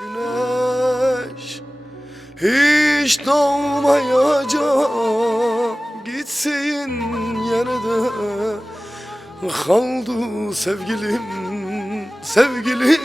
güneş hiç doğmayacak. Gitsin yerde kaldı sevgilim Sevgilim.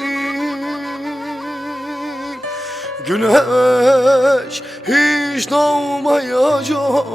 Güneş hiç doğmayacak.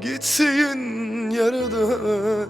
Gitsin yerde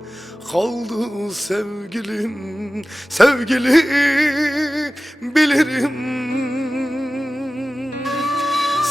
kaldı sevgilim Sevgilim bilirim.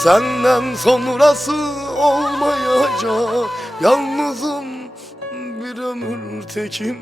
Senden sonrası olmayacak Yalnızım bir ömür tekim.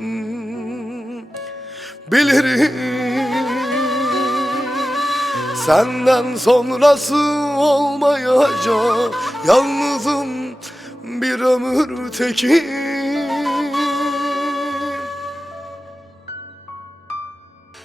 Bilirim. Senden sonrası olmayacak Yalnızım bir ömür tekim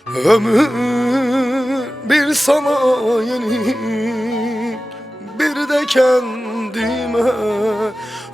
Ömür bir sana yeni Bir de kendime.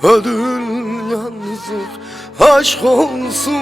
Ödül yalnızlık Aşk olsun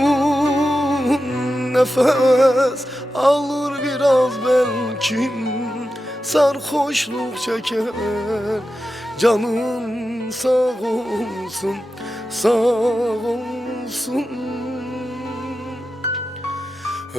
nefes alır biraz belki. Sarhoşluk çeker canım sağ olsun Sağ olsun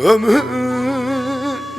Ömür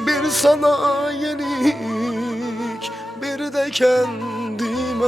bir sana yenik Bir de kendime.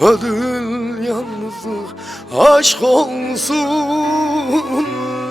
Ödül yalnızlık Aşk olsun.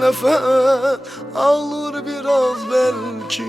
Nefes alır biraz belki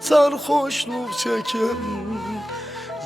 Sarhoşluk çeken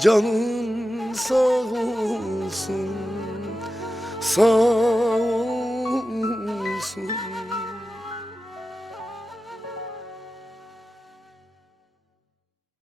canın sağ olsun. Sağ